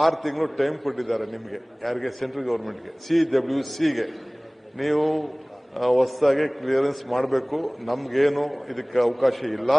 ಆರು ತಿಂಗಳು ಟೈಮ್ ಕೊಟ್ಟಿದ್ದಾರೆ ನಿಮಗೆ, ಯಾರಿಗೆ? ಸೆಂಟ್ರಲ್ ಗೌರ್ಮೆಂಟ್ಗೆ ಸಿ ಡಬ್ಲ್ಯೂ ಸಿಗೆ ನೀವು ಹೊಸದಾಗಿ ಕ್ಲಿಯರೆನ್ಸ್ ಮಾಡಬೇಕು. ನಮಗೇನು ಇದಕ್ಕೆ ಅವಕಾಶ ಇಲ್ಲ.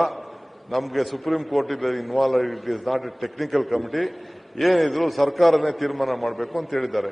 ನಮಗೆ ಸುಪ್ರೀಂ ಕೋರ್ಟ್ ಇದೆ involve it is not a technical committee ಏನಿದ್ರು ಸರ್ಕಾರನೇ ತೀರ್ಮಾನ ಮಾಡಬೇಕು ಅಂತ ಹೇಳಿದ್ದಾರೆ.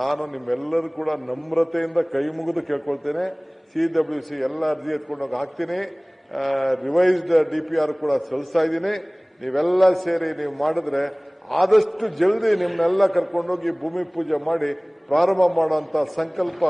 ನಾನು ನಿಮ್ಮೆಲ್ಲರೂ ಕೂಡ ನಮ್ರತೆಯಿಂದ ಕೈ ಮುಗಿದು ಕೇಳ್ಕೊಳ್ತೇನೆ. ಸಿ ಡಬ್ಲ್ಯೂ ಸಿ ಎಲ್ಲ ಅರ್ಜಿ ಎತ್ಕೊಂಡೋಗಿ ಹಾಕ್ತೀನಿ. ರಿವೈಸ್ಡ್ ಡಿ ಪಿ ಆರ್ ಕೂಡ ಸಲ್ಲಿಸ್ತಾ ಇದ್ದೀನಿ. ನೀವೆಲ್ಲ ಸೇರಿ ನೀವು ಮಾಡಿದ್ರೆ ಆದಷ್ಟು ಜಲ್ದಿ ನಿಮ್ಮನ್ನೆಲ್ಲ ಕರ್ಕೊಂಡೋಗಿ ಭೂಮಿ ಪೂಜೆ ಮಾಡಿ ಪ್ರಾರಂಭ ಮಾಡುವಂತ ಸಂಕಲ್ಪ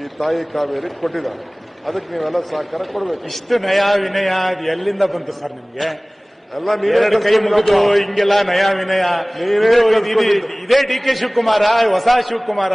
ಈ ತಾಯಿ ಕಾವೇರಿ ಕೊಟ್ಟಿದ್ದಾರೆ. ಅದಕ್ಕೆ ನೀವೆಲ್ಲ ಸಹಕಾರ ಕೊಡಬೇಕು. ಇಷ್ಟು ನಯ ವಿನಯ ಅದು ಎಲ್ಲಿಂದ ಬಂತು ಸರ್ ನಿಮ್ಗೆ? ಎಲ್ಲ ಎರಡು ಕೈ ಮುಗಿದು. ಹಿಂಗೆಲ್ಲ ನಯ ವಿನಯ. ನೀವೇ ಇದು- ಡಿ ಕೆ ಶಿವಕುಮಾರ ಹೊಸ ಶಿವಕುಮಾರ.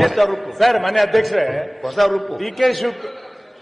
ಹೊಸ ರೂಪು. ಸರ್ ಮನೆ ಅಧ್ಯಕ್ಷರೇ ಹೊಸ ರೂಪು. ಡಿ ಕೆ ಶಿವ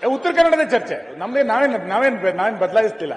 ಉತ್ತರ ಕನ್ನಡದ ಚರ್ಚೆ. ನಮ್ದೇ ನಾವೇನ್ ನಾವೇನ್ ನಾವೇನ್ ಬದಲಾಯಿಸ್ತಿಲ್ಲ.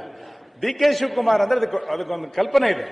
ಡಿ ಕೆ ಶಿವಕುಮಾರ್ ಅಂದ್ರೆ ಅದಕ್ಕೆ ಅದಕ್ಕೊಂದು ಕಲ್ಪನೆ ಇದೆ.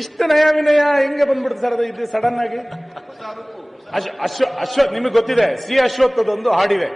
ಇಷ್ಟು ನಯ ವಿನಯ ಹೆಂಗೆ ಬಂದ್ಬಿಡ್ತು ಸರ್ ಅದು ಇದು ಸಡನ್ ಆಗಿ? ಅಶ್ವ ಅಶ್ವ ನಿಮಗೆ ಗೊತ್ತಿದೆ, ಸಿ ಅಶ್ವತ್ಥದೊಂದು ಹಾಡಿದೆ.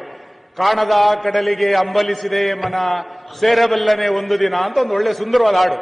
ಕಾಣದ ಕಡಲಿಗೆ ಅಂಬಲಿಸಿದೆ ಮನ, ಸೇರಬಲ್ಲನೆ ಒಂದು ದಿನ ಅಂತ ಒಂದು ಒಳ್ಳೆ ಸುಂದರವಾದ ಹಾಡು.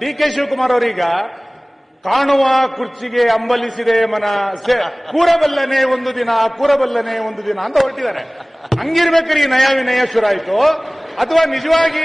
ಡಿ ಕೆ ಶಿವಕುಮಾರ್ ಅವರೀಗ, ಕಾಣುವ ಕುರ್ಚಿಗೆ ಅಂಬಲಿಸಿದೆ ಮನ ಕೂರಬಲ್ಲನೆ ಒಂದು ದಿನ, ಕೂರಬಲ್ಲನೆ ಒಂದು ದಿನ ಅಂತ ಹೊರಟಿದ್ದಾರೆ. ಹಂಗಿರ್ಬೇಕಾದ್ರೆ ಈ ನಯ ವಿನಯ ಶುರಾಯ್ತು ಅಥವಾ ನಿಜವಾಗಿ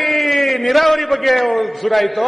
ನೀರಾವರಿ ಬಗ್ಗೆ ಶುರಾಯಿತು?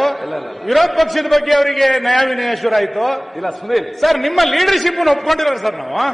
ವಿರೋಧ ಪಕ್ಷದ ಬಗ್ಗೆ ಅವರಿಗೆ ನಯಾವಿನಯ ವಿನಯ ಶುರಾಯ್ತು? ಇಲ್ಲ ಸುನೀಲ್ ಸರ್ ನಿಮ್ಮ ಲೀಡರ್ಶಿಪ್ ಒಪ್ಕೊಂಡಿರೋ ಸರ್ ನಾವು.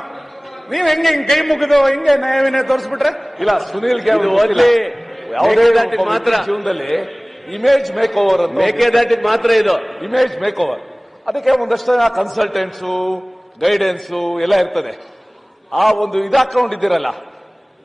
ನೀವ್ ಹೆಂಗೆ ಹಿಂಗ್ ಕೈ ಮುಗಿದು ಹಿಂಗೆ ನಯಾವಿನಯ ತೋರಿಸ್ಬಿಟ್ರೆ? ಇಲ್ಲ ಸುನೀಲ್ ಮಾತ್ರ. ಜೀವನದಲ್ಲಿ ಇಮೇಜ್ ಮೇಕ್ ಓವರ್ ಅಂತ ಮೇಕೆದಾಟಿಗೆ ಮಾತ್ರ ಇದು. ಇಮೇಜ್ ಮೇಕ್ ಓವರ್ ಅದಕ್ಕೆ ಒಂದಷ್ಟು ಜನ ಕನ್ಸಲ್ಟೆಂಟ್ಸು ಗೈಡೆನ್ಸು ಎಲ್ಲ ಇರ್ತದೆ. ಆ ಒಂದು ಇದು ಹಾಕೊಂಡಿದ್ದೀರಲ್ಲ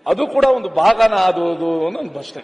ಅದು ಕೂಡ ಒಂದು ಭಾಗನ ಅದು ಅದು ಅನ್ನೋದು ಅಷ್ಟೇ.